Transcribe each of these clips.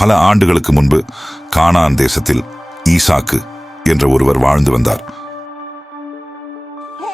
பல ஆண்டுகளுக்கு முன்பு கானான் தேசத்தில் ஈசாக்கு என்ற ஒருவர் வாழ்ந்து வந்தார்.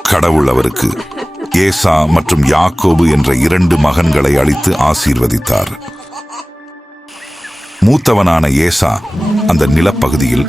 கடவுள் அவருக்கு ஏசா மற்றும் யாக்கோபு என்ற இரண்டு மகன்களை அளித்து ஆசீர்வதித்தார். மூத்தவனான ஏசா அந்த நிலப்பகுதியில்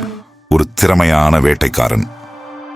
ஒரு திறமையான வேட்டைக்காரன்.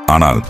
ஆனால்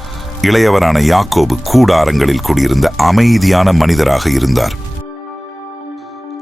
இளையவரான யாக்கோபு கூடாரங்களில் குடியிருந்த அமைதியான மனிதராக இருந்தார்.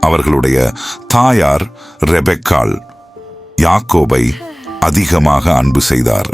அவர்களுடைய தாயார் ரெபெக்கால் யாக்கோபை அதிகமாக அன்பு செய்தார்.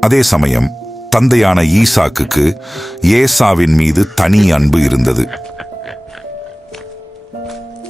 அதே சமயம் தந்தையான ஈசாக்குக்கு ஏசாவின் மீது தனி அன்பு இருந்தது.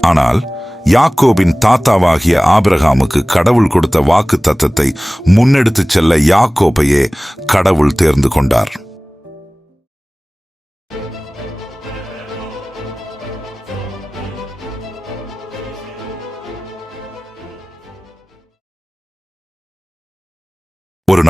ஆனால் யாக்கோபின் தாத்தாவாகிய ஆபிரகாமுக்கு கடவுள் கொடுத்த வாக்கு தத்தத்தை முன்னெடுத்துச் செல்ல யாக்கோபையே கடவுள் தேர்ந்து கொண்டார்.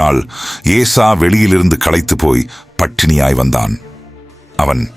ஒரு நாள் ஏசா வெளியிலிருந்து களைத்து போய் பட்டினியாய் வந்தான். அவன்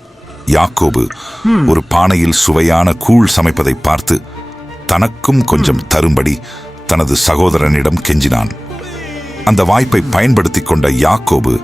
யாக்கோபு ஒரு பானையில் சுவையான கூழ் சமைப்பதை பார்த்து தனக்கும் கொஞ்சம் தரும்படி தனது சகோதரனிடம் கெஞ்சினான். அந்த வாய்ப்பை பயன்படுத்திக் கொண்ட யாக்கோபு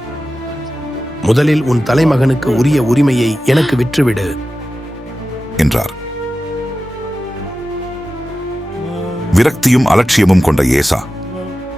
முதலில் உன் தலைமகனுக்கு உரிய உரிமையை எனக்கு விற்றுவிடு என்றார். விரக்தியும் அலட்சியமும் கொண்ட ஏசா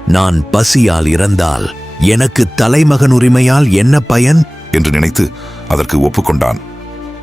நான் பசியால் இறந்தால் எனக்கு தலைமகன் உரிமையால் என்ன பயன்? என்று நினைத்து அதற்கு ஒப்புக்கொண்டான்.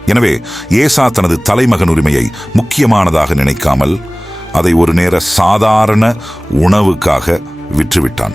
எனவே ஏசா தனது தலைமகன் உரிமையை முக்கியமானதாக நினைக்காமல் அதை ஒரு நேர சாதாரண உணவுக்காக விற்றுவிட்டான்.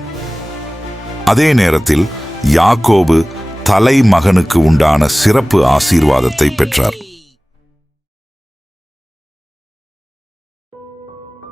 அதே நேரத்தில் யாக்கோபு தலைமகனுக்கு உண்டான சிறப்பு ஆசீர்வாதத்தை பெற்றார்.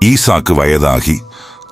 ஈசாக்கு வயதாகி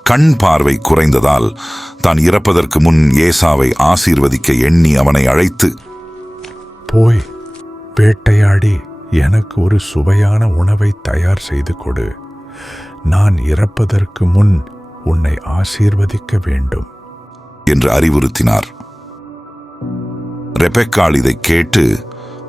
கண் பார்வை குறைந்ததால் தான் இறப்பதற்கு முன் ஏசாவை ஆசீர்வதிக்க எண்ணி அவனை அழைத்து போய் வேட்டையாடி எனக்கு ஒரு சுவையான உணவை தயார் செய்து கொடு. நான் இறப்பதற்கு முன் உன்னை ஆசீர்வதிக்க வேண்டும். என்று அறிவுறுத்தினார். ரெபெக்காள் இதை கேட்டு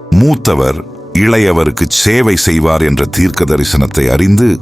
மூத்தவர் இளையவருக்கு சேவை செய்வார் என்ற தீர்க்க தரிசனத்தை அறிந்து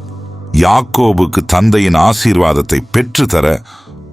யாக்கோபுக்கு தந்தையின் ஆசீர்வாதத்தை பெற்றுத்தர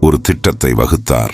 ஒரு திட்டத்தை வகுத்தார்.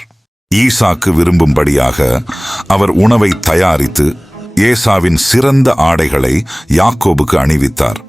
ஈசாக்கு விரும்பும்படியாக அவர் உணவை தயாரித்து ஏசாவின் சிறந்த ஆடைகளை யாக்கோபுக்கு அணிவித்தார்.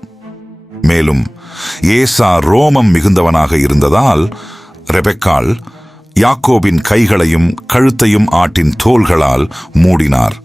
மேலும் ஏசா ரோமம் மிகுந்தவனாக இருந்ததால் ரெபெக்கால் யாக்கோபின் கைகளையும் கழுத்தையும் ஆட்டின் தோள்களால் மூடினார்.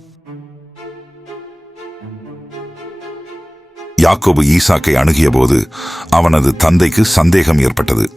யாக்கோபு ஈசாக்கை அணுகியபோது அவனது தந்தைக்கு சந்தேகம் ஏற்பட்டது.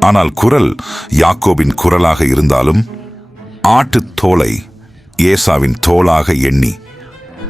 ஆனால் குரல் யாக்கோபின் குரலாக இருந்தாலும் ஆட்டுத் தோலை ஏசாவின் தோளாக எண்ணி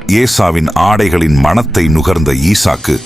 ஏசாவின் ஆடைகளின் மனத்தை நுகர்ந்த ஈசாக்கு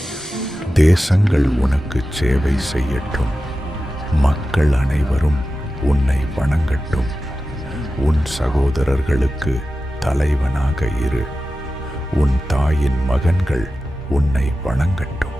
தேசங்கள் உனக்கு சேவை செய்யட்டும். மக்கள் அனைவரும் உன்னை வணங்கட்டும். உன் சகோதரர்களுக்கு தலைவனாக இரு. உன் தாயின் மகன்கள் உன்னை வணங்கட்டும்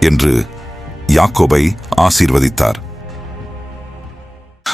என்று யாக்கோபை ஆசீர்வதித்தார்.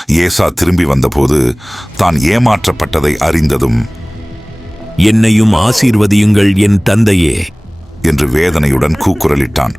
ஏசா திரும்பி வந்தபோது தான் ஏமாற்றப்பட்டதை அறிந்ததும் என்னையும் ஆசீர்வதியுங்கள் என் தந்தையே என்று வேதனையுடன் கூக்குரலிட்டான்.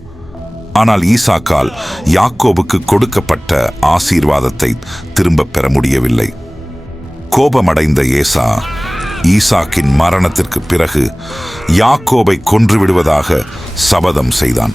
ஆனால் ஈசாக்கால் யாக்கோபுக்கு கொடுக்கப்பட்ட ஆசீர்வாதத்தை திரும்பப் பெற முடியவில்லை. கோபமடைந்த ஏசா ஈசாக்கின் மரணத்திற்கு பிறகு யாக்கோபை கொன்றுவிடுவதாக சபதம் செய்தான்.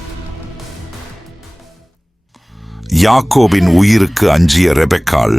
யாக்கோபின் உயிருக்கு அஞ்சிய ரெபெக்காள்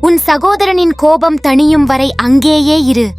உன் சகோதரனின் கோபம் தணியும் வரை அங்கேயே இரு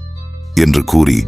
என்று கூறி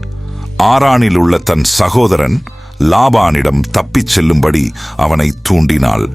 ஆரானில் உள்ள தன் சகோதரன் லாபானிடம் தப்பிச் செல்லும்படி அவனை தூண்டினாள்.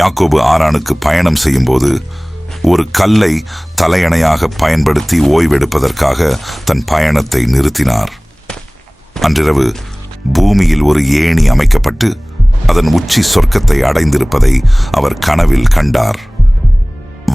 யாக்கோபு ஆரானுக்கு பயணம் செய்யும்போது ஒரு கல்லை தலையணையாக பயன்படுத்தி ஓய்வெடுப்பதற்காக தன் பயணத்தை நிறுத்தினார். அன்றிரவு பூமியில் ஒரு ஏணி அமைக்கப்பட்டு அதன் உச்சி சொர்க்கத்தை அடைந்திருப்பதை அவர் கனவில் கண்டார்.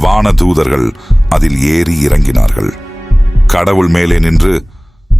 வானதூதர்கள் அதில் ஏறி இறங்கினார்கள். கடவுள் மேலே நின்று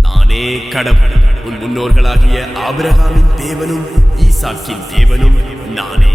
நானே கடவுள் உன் முன்னோர்களாகிய ஆபிரகாமின் தேவனும் ஈசாக்கின் தேவனும் நானே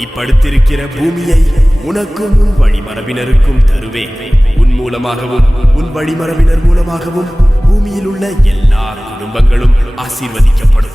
நீ படுத்திருக்கிற பூமியை உனக்கும் உன் வழிமரபினருக்கும் தருவேன். உன் மூலமாகவும் உன் வழிமரபினர் மூலமாகவும் பூமியில் உள்ள எல்லா குடும்ப குடும்பங்களும் ஆசீர்வதிக்கப்படும்.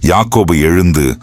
யாக்கோபு எழுந்து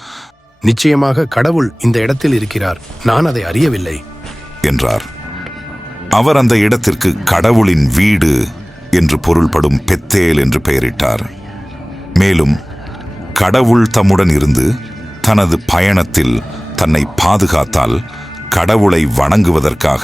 நிச்சயமாக கடவுள் இந்த இடத்தில் இருக்கிறார். நான் அதை அறியவில்லை. என்றார். அவர் அந்த இடத்திற்கு கடவுளின் வீடு என்று பொருள்படும் பெத்தேல் என்று பெயரிட்டார். மேலும் கடவுள் தம்முடன் இருந்து தனது பயணத்தில் தன்னை பாதுகாத்தால் கடவுளை வணங்குவதற்காக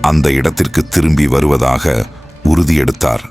அந்த இடத்திற்கு திரும்பி வருவதாக உறுதியெடுத்தார்.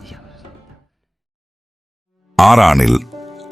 ஆரானில்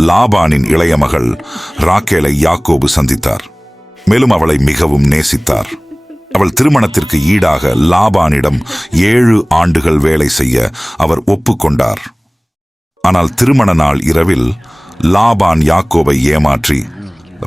லாபானின் இளைய மகள் ராக்கேலை யாக்கோபு சந்தித்தார். மேலும் அவளை மிகவும் நேசித்தார். அவள் திருமணத்திற்கு ஈடாக லாபானிடம் ஏழு ஆண்டுகள் வேலை செய்ய அவர் ஒப்புக்கொண்டார். ஆனால் திருமண நாள் இரவில் லாபான் யாக்கோபை ஏமாற்றி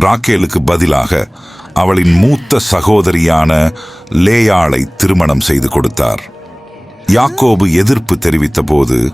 ராக்கேலுக்கு பதிலாக அவளின் மூத்த சகோதரியான லேயாளை திருமணம் செய்து கொடுத்தார். யாக்கோபு எதிர்ப்பு தெரிவித்தபோது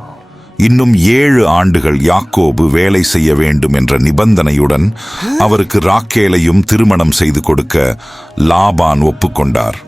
இன்னும் ஏழு ஆண்டுகள் யாக்கோபு வேலை செய்ய வேண்டும் என்ற நிபந்தனையுடன் அவருக்கு ராக்கேலையும் திருமணம் செய்து கொடுக்க லாபான் ஒப்புக்கொண்டார்.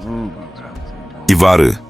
இவ்வாறு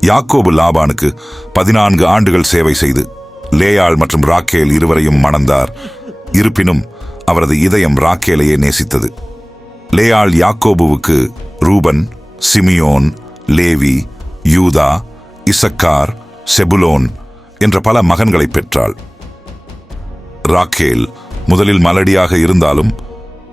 யாக்கோபு லாபானுக்கு பதினான்கு ஆண்டுகள் சேவை செய்து லேயாள் மற்றும் ராக்கேல் இருவரையும் மணந்தார். இருப்பினும் அவரது இதயம் ராக்கேலையே நேசித்தது. லேயாள் யாக்கோபுவுக்கு ரூபன் சிமியோன் லேவி யூதா இசக்கார் செபுலோன் என்ற பல மகன்களை பெற்றாள். ராக்கேல் முதலில் மலடியாக இருந்தாலும்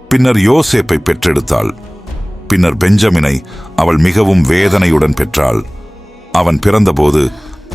பின்னர் யோசேப்பை பெற்றெடுத்தாள். பின்னர் பெஞ்சமினை அவள் மிகவும் வேதனையுடன் பெற்றாள். அவன் பிறந்தபோது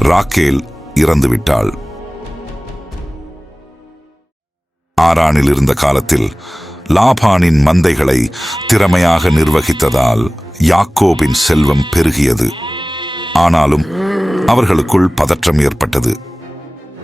ராக்கேல் இறந்துவிட்டாள். ஆரானில் இருந்த காலத்தில் லாபானின் மந்தைகளை திறமையாக நிர்வகித்ததால் யாக்கோபின் செல்வம் பெருகியது. ஆனாலும் அவர்களுக்குள் பதற்றம் ஏற்பட்டது.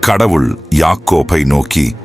கடவுள் யாக்கோபை நோக்கி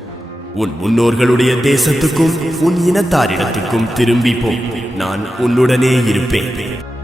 உன் முன்னோர்களுடைய தேசத்துக்கும் உன் இனத்தாரிடத்துக்கும் திரும்பி போ நான் உன்னுடனே இருப்பேன்.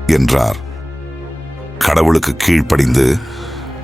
என்றார். கடவுளுக்கு கீழ்ப்படிந்து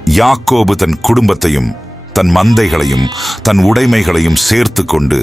யாக்கோபு தன் குடும்பத்தையும் தன் மந்தைகளையும் தன் உடைமைகளையும் சேர்த்து கொண்டு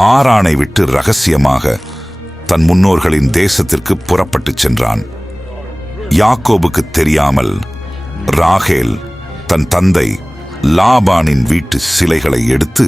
ஆறானை விட்டு ரகசியமாக தன் முன்னோர்களின் தேசத்திற்கு புறப்பட்டுச் சென்றான். யாக்கோபுக்கு தெரியாமல் ராகேல் தன் தந்தை லாபானின் வீட்டு சிலைகளை எடுத்து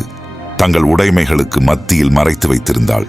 தங்கள் உடைமைகளுக்கு மத்தியில் மறைத்து வைத்திருந்தாள்.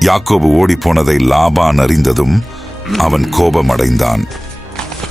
யாக்கோபு ஓடிப்போனதை லாபான் அறிந்ததும் அவன் கோபமடைந்தான்.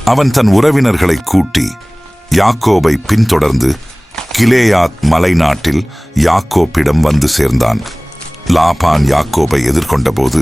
அவன் தன் உறவினர்களை கூட்டி யாக்கோபை பின்தொடர்ந்து கிலேயாத் மலைநாட்டில் யாக்கோப்பிடம் வந்து சேர்ந்தான். லாபான் யாக்கோபை எதிர்கொண்டபோது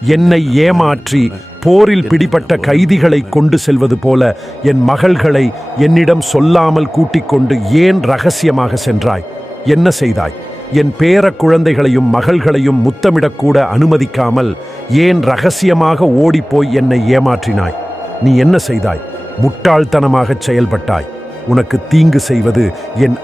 என்னை ஏமாற்றி போரில் பிடிபட்ட கைதிகளை கொண்டு செல்வது போல என் மகள்களை என்னிடம் சொல்லாமல் கூட்டிக் கொண்டு ஏன் ரகசியமாக சென்றாய்? என்ன செய்தாய்? என் பேர குழந்தைகளையும் மகள்களையும் முத்தமிடக்கூட அனுமதிக்காமல் ஏன் ரகசியமாக ஓடிப்போய் என்னை ஏமாற்றினாய்? நீ என்ன செய்தாய்? முட்டாள்தனமாகச் செயல்பட்டாய். உனக்கு தீங்கு செய்வது என்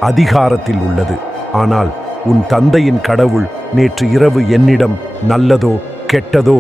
அதிகாரத்தில் உள்ளது. ஆனால் உன் தந்தையின் கடவுள் நேற்று இரவு என்னிடம் நல்லதோ கெட்டதோ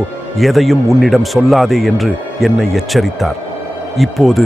எதையும் உன்னிடம் சொல்லாதே என்று என்னை எச்சரித்தார். இப்போது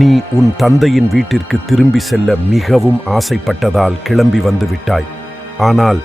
நீ உன் தந்தையின் வீட்டிற்கு திரும்பி செல்ல மிகவும் ஆசைப்பட்டதால் கிளம்பி வந்து விட்டாய். ஆனால்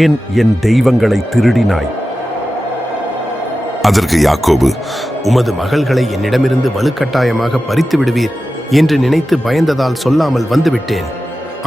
ஏன் என் தெய்வங்களை திருடினாய்? அதற்கு யாக்கோபு உமது மகள்களை என்னிடமிருந்து வலுக்கட்டாயமாக பறித்து விடுவீர் என்று நினைத்து பயந்ததால் சொல்லாமல் வந்துவிட்டேன்.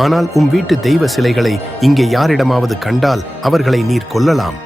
ஆனால் உம் வீட்டு தெய்வ சிலைகளை இங்கே யாரிடமாவது கண்டால் அவர்களை நீர் கொல்லலாம்.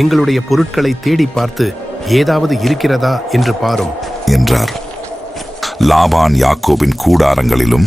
எங்களுடைய பொருட்களை தேடி பார்த்து ஏதாவது இருக்கிறதா என்று பாரும். என்றார். லாபான் யாக்கோபின் கூடாரங்களிலும்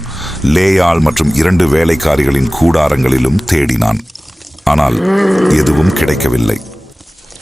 லேயாள் மற்றும் இரண்டு வேலைக்காரிகளின் கூடாரங்களிலும் தேடினான். ஆனால் எதுவும் கிடைக்கவில்லை.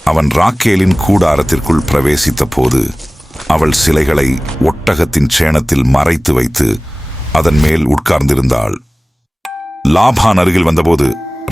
அவன் ராக்கேலின் கூடாரத்திற்குள் பிரவேசித்த போது அவள் சிலைகளை ஒட்டகத்தின் சேணத்தில் மறைத்து வைத்து அதன் மேல் உட்கார்ந்திருந்தாள். லாபான் அருகில் வந்தபோது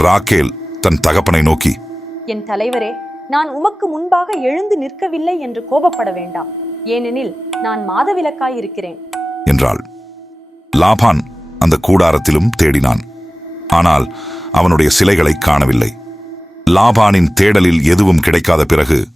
ராக்கேல் தன் தகப்பனை நோக்கி என் தலைவரே நான் உமக்கு முன்பாக எழுந்து நிற்கவில்லை என்று கோபப்பட வேண்டாம். ஏனெனில் நான் மாதவிலக்காய் இருக்கிறேன் என்றாள். லாபான் அந்த கூடாரத்திலும் தேடினான். ஆனால் அவனுடைய சிலைகளை காணவில்லை. லாபானின் தேடலில் எதுவும் கிடைக்காத பிறகு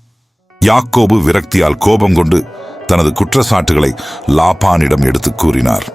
யாக்கோபு விரக்தியால் கோபம் கொண்டு தனது குற்றச்சாட்டுகளை லாபானிடம் எடுத்துக் கூறினார்.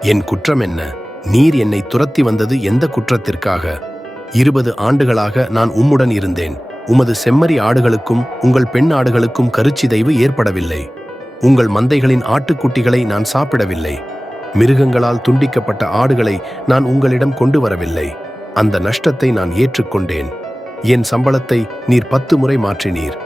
என் குற்றம் என்ன? நீர் என்னை துரத்தி வந்தது எந்த குற்றத்திற்காக? இருபது ஆண்டுகளாக நான் உம்முடன் இருந்தேன். உமது செம்மறி ஆடுகளுக்கும் உங்கள் பெண் ஆடுகளுக்கும் கருச்சிதைவு ஏற்படவில்லை. உங்கள் மந்தைகளின் ஆட்டுக்குட்டிகளை நான் சாப்பிடவில்லை. மிருகங்களால் துண்டிக்கப்பட்ட ஆடுகளை நான் உங்களிடம் கொண்டு வரவில்லை. அந்த நஷ்டத்தை நான் ஏற்றுக்கொண்டேன். என் சம்பளத்தை நீர் பத்து முறை மாற்றினீர்.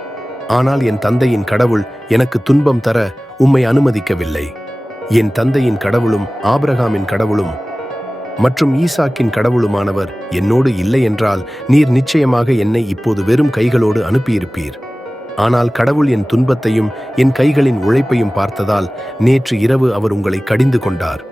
ஆனால் என் தந்தையின் கடவுள் எனக்கு துன்பம் தர உம்மை அனுமதிக்கவில்லை. என் தந்தையின் கடவுளும் ஆபிரகாமின் கடவுளும் மற்றும் ஈசாக்கின் கடவுளுமானவர் என்னோடு இல்லை என்றால் நீர் நிச்சயமாக என்னை இப்போது வெறும் கைகளோடு அனுப்பியிருப்பீர். ஆனால் கடவுள் என் துன்பத்தையும் என் கைகளின் உழைப்பையும் பார்த்ததால் நேற்று இரவு அவர் உங்களை கடிந்து கொண்டார்.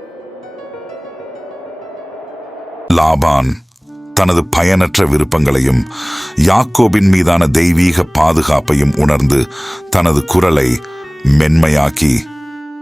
லாபான். தனது பயனற்ற விருப்பங்களையும் யாக்கோபின் மீதான தெய்வீக பாதுகாப்பையும் உணர்ந்து தனது குரலை மென்மையாக்கி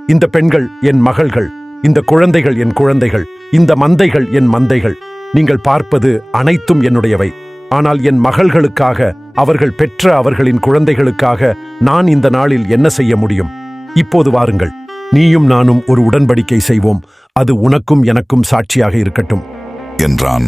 இந்த பெண்கள் என் மகள்கள் இந்த குழந்தைகள் என் குழந்தைகள் இந்த மந்தைகள் என் மந்தைகள் நீங்கள் பார்ப்பது அனைத்தும் என்னுடையவை. ஆனால் என் மகள்களுக்காக அவர்கள் பெற்ற அவர்களின் குழந்தைகளுக்காக நான் இந்த நாளில் என்ன செய்ய முடியும்? இப்போது வாருங்கள். நீயும் நானும் ஒரு உடன்படிக்கை செய்வோம். அது உனக்கும் எனக்கும் சாட்சியாக இருக்கட்டும். என்றான்.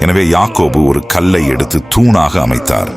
எனவே யாக்கோபு ஒரு கல்லை எடுத்து தூணாக அமைத்தார்.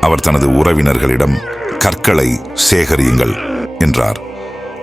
அவர் தனது உறவினர்களிடம் கற்களை சேகரியுங்கள் என்றார்.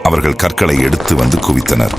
அவர்கள் கற்களை எடுத்து வந்து குவித்தனர்.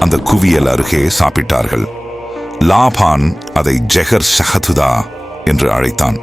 அந்த குவியல் அருகே சாப்பிட்டார்கள். லாபான் அதை ஜெகர் ஷஹதுதா என்று அழைத்தான்.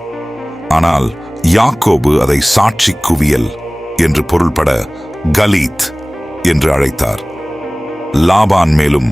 ஆனால் யாக்கோபு அதை சாட்சி குவியல் என்று பொருள்பட கலீத் என்று அழைத்தார். லாபான் மேலும்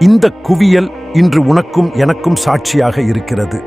இந்த குவியல் இன்று உனக்கும் எனக்கும் சாட்சியாக இருக்கிறது.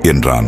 என்றான்.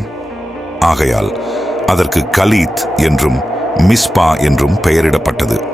ஆகையால் அதற்கு கலீத் என்றும் மிஸ்பா என்றும் பெயரிடப்பட்டது.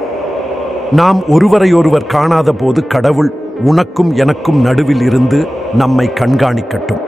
நாம் ஒருவரையொருவர் காணாத போது கடவுள் உனக்கும் எனக்கும் நடுவில் இருந்து நம்மை கண்காணிக்கட்டும்.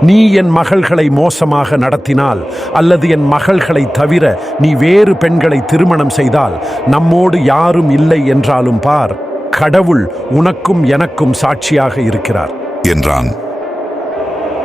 நீ என் மகள்களை மோசமாக நடத்தினால் அல்லது என் மகள்களை தவிர நீ வேறு பெண்களை திருமணம் செய்தால் நம்மோடு யாரும் இல்லை என்றாலும் பார். கடவுள் உனக்கும் எனக்கும் சாட்சியாக இருக்கிறார். என்றான்.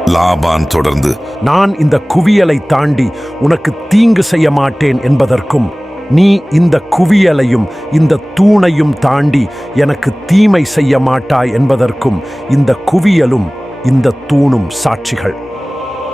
லாபான் தொடர்ந்து நான் இந்த குவியலை தாண்டி உனக்கு தீங்கு செய்ய மாட்டேன் என்பதற்கும் நீ இந்த குவியலையும் இந்த தூணையும் தாண்டி எனக்கு தீமை செய்ய மாட்டாய் என்பதற்கும் இந்த குவியலும் இந்த தூணும் சாட்சிகள்.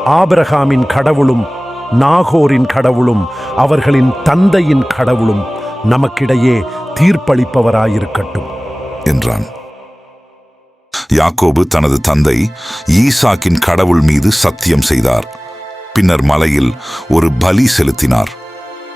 ஆபிரகாமின் கடவுளும் நாகோரின் கடவுளும் அவர்களின் தந்தையின் கடவுளும் நமக்கிடையே தீர்ப்பளிப்பவராயிருக்கட்டும். என்றான். யாக்கோபு தனது தந்தை ஈசாக்கின் கடவுள் மீது சத்தியம் செய்தார். பின்னர் மலையில் ஒரு பலி செலுத்தினார்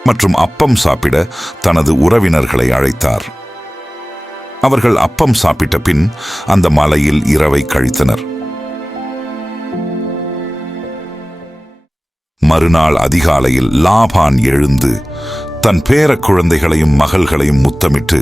மற்றும் அப்பம் சாப்பிட தனது உறவினர்களை அழைத்தார். அவர்கள் அப்பம் சாப்பிட்ட பின் அந்த மலையில் இரவை கழித்தனர். மறுநாள் அதிகாலையில் லாபான் எழுந்து தன் பேர குழந்தைகளையும் மகள்களையும் முத்தமிட்டு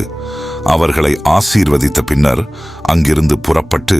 அவர்களை ஆசீர்வதித்த பின்னர் அங்கிருந்து புறப்பட்டு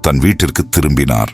தன் வீட்டிற்கு திரும்பினார்.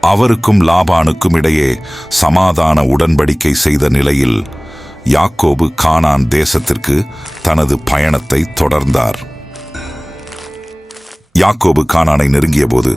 அவருக்கும் லாபானுக்கும் இடையே சமாதான உடன்படிக்கை செய்த நிலையில் யாக்கோபு கானான் தேசத்திற்கு தனது பயணத்தை தொடர்ந்தார். யாக்கோபு கானானை நெருங்கியபோது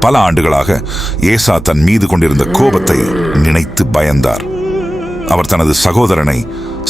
பல ஆண்டுகளாக ஏசா தன் மீது கொண்டிருந்த கோபத்தை நினைத்து பயந்தார். அவர் தனது சகோதரனை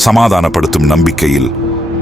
சமாதானப்படுத்தும் நம்பிக்கையில்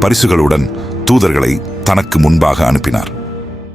பரிசுகளுடன் தூதர்களை தனக்கு முன்பாக அனுப்பினார்.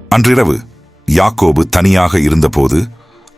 அன்றிரவு யாக்கோபு தனியாக இருந்தபோது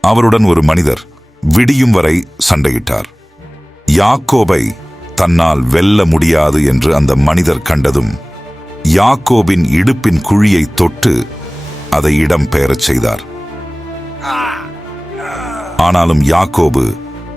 அவருடன் ஒரு மனிதர் விடியும் வரை சண்டையிட்டார். யாக்கோபை தன்னால் வெல்ல முடியாது என்று அந்த மனிதர் கண்டதும் யாக்கோபின் இடுப்பின் குழியை தொட்டு அதை இடம் பெயரச் செய்தார். ஆனாலும் யாக்கோபு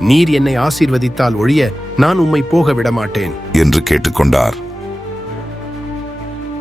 நீர் என்னை ஆசீர்வதித்தால் ஒழிய நான் உம்மை போக விடமாட்டேன். என்று கேட்டுக்கொண்டார்.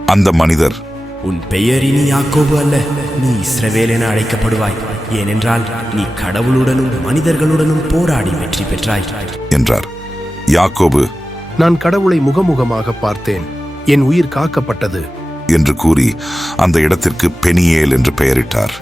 அந்த மனிதர் உன் பெயர் இனி யாக்கோபு அல்ல நீ இஸ்ரவேல் என அழைக்கப்படுவாய். ஏனென்றால் நீ கடவுளுடனும் மனிதர்களுடனும் போராடி வெற்றி பெற்றாய். என்றார். யாக்கோபு நான் கடவுளை முகமுகமாக பார்த்தேன் என் உயிர் காக்கப்பட்டது. என்று கூறி அந்த இடத்திற்கு பெனியேல் என்று பெயரிட்டார்.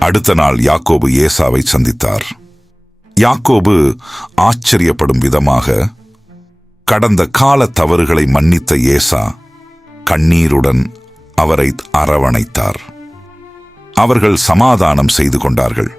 அடுத்த நாள் யாக்கோபு ஏசாவை சந்தித்தார். யாக்கோபு ஆச்சரியப்படும் விதமாக கடந்த கால தவறுகளை மன்னித்த ஏசா கண்ணீருடன் அவரை அரவணைத்தார். அவர்கள் சமாதானம் செய்து கொண்டார்கள்.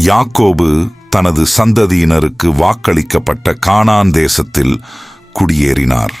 யாக்கோபு தனது சந்ததியினருக்கு வாக்களிக்கப்பட்ட கானான் தேசத்தில் குடியேறினார்.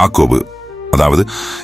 யாக்கோபு அதாவது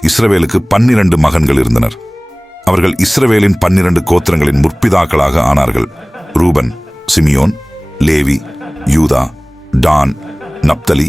இஸ்ரவேலுக்கு பன்னிரண்டு மகன்கள் இருந்தனர். அவர்கள் இஸ்ரவேலின் பன்னிரண்டு கோத்திரங்களின் முற்பிதாக்களாக ஆனார்கள். Reuben Simeon Levi Judah Dan Naphtali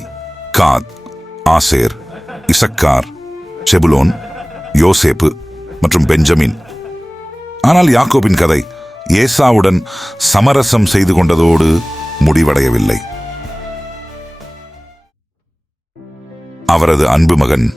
Gad Asher Issachar Zebulun யோசேப்பு மற்றும் பெஞ்சமின். ஆனால் யாக்கோபின் கதை ஏசாவுடன் சமரசம் செய்து கொண்டதோடு முடிவடையவில்லை. அவரது அன்பு மகன்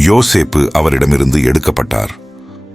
யோசேப்பு அவரிடமிருந்து எடுக்கப்பட்டார்.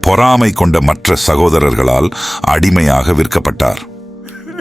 பொறாமை கொண்ட மற்ற சகோதரர்களால் அடிமையாக விற்கப்பட்டார்.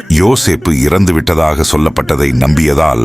யோசேப்பு இறந்து விட்டதாக சொல்லப்பட்டதை நம்பியதால்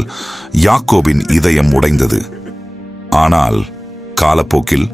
யாக்கோபின் இதயம் உடைந்தது. ஆனால் காலப்போக்கில்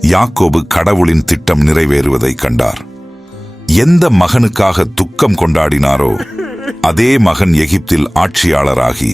யாக்கோபு கடவுளின் திட்டம் நிறைவேறுவதை கண்டார். எந்த மகனுக்காக துக்கம் கொண்டாடினாரோ அதே மகன் எகிப்தில் ஆட்சியாளராகி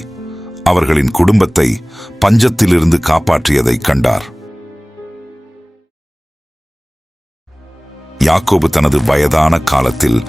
அவர்களின் குடும்பத்தை பஞ்சத்திலிருந்து காப்பாற்றியதை கண்டார். யாக்கோபு தனது வயதான காலத்தில்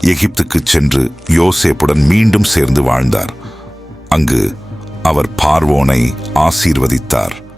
எகிப்துக்கு சென்று யோசேப்புடன் மீண்டும் சேர்ந்து வாழ்ந்தார். அங்கு அவர் பார்வோனை ஆசீர்வதித்தார்.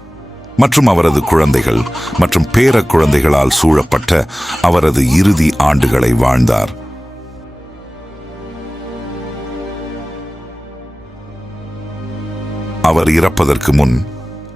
மற்றும் அவரது குழந்தைகள் மற்றும் பேர குழந்தைகளால் சூழப்பட்ட அவரது இறுதி ஆண்டுகளை வாழ்ந்தார். அவர் இறப்பதற்கு முன்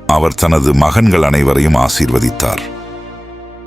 அவர் தனது மகன்கள் அனைவரையும் ஆசீர்வதித்தார்.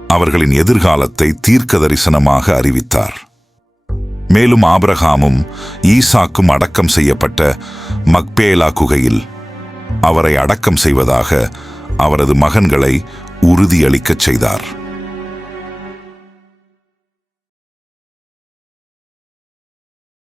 அவர்களின் எதிர்காலத்தை தீர்க்க தரிசனமாக அறிவித்தார். மேலும் ஆபிரகாமும் ஈசாக்கும் அடக்கம் செய்யப்பட்ட மக்பேலா குகையில் அவரை அடக்கம் செய்வதாக அவரது மகன்களை உறுதியளிக்கச் செய்தார்.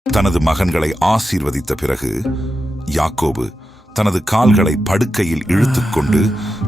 தனது மகன்களை ஆசீர்வதித்த பிறகு யாக்கோபு தனது கால்களை படுக்கையில் இழுத்துக்கொண்டு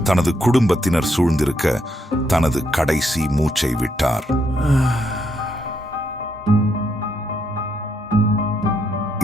தனது குடும்பத்தினர் சூழ்ந்திருக்க தனது கடைசி மூச்சை விட்டார்.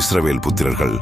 இஸ்ரவேல் புத்திரர்கள்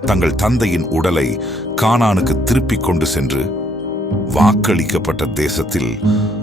தங்கள் தந்தையின் உடலை கானானுக்கு திருப்பிக் கொண்டு சென்று வாக்களிக்கப்பட்ட தேசத்தில்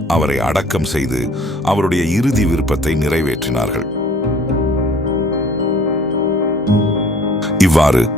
அவரை அடக்கம் செய்து அவருடைய இறுதி விருப்பத்தை நிறைவேற்றினார்கள். இவ்வாறு.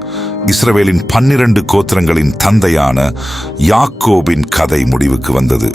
இஸ்ரவேலின் பன்னிரண்டு கோத்திரங்களின் தந்தையான யாக்கோபின் கதை முடிவுக்கு வந்தது.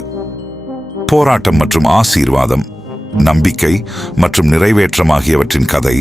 போராட்டம் மற்றும் ஆசீர்வாதம் நம்பிக்கை மற்றும் நிறைவேற்றம் ஆகியவற்றின் கதை.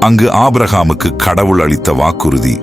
அங்கு ஆபிரகாமுக்கு கடவுள் அளித்த வாக்குறுதி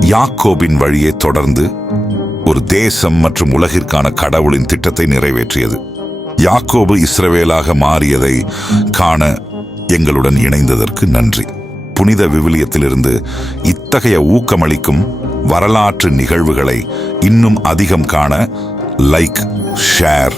யாக்கோபின் வழியே தொடர்ந்து ஒரு தேசம் மற்றும் உலகிற்கான கடவுளின் திட்டத்தை நிறைவேற்றியது. யாக்கோபு இஸ்ரவேலாக மாறியதை காண எங்களுடன் இணைந்ததற்கு நன்றி. புனித விவிலியத்திலிருந்து இத்தகைய ஊக்கமளிக்கும் வரலாற்று நிகழ்வுகளை இன்னும் அதிகம் காண லைக் ஷேர்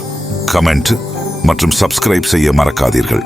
கமெண்ட் மற்றும் சப்ஸ்கிரைப் செய்ய மறக்காதீர்கள்.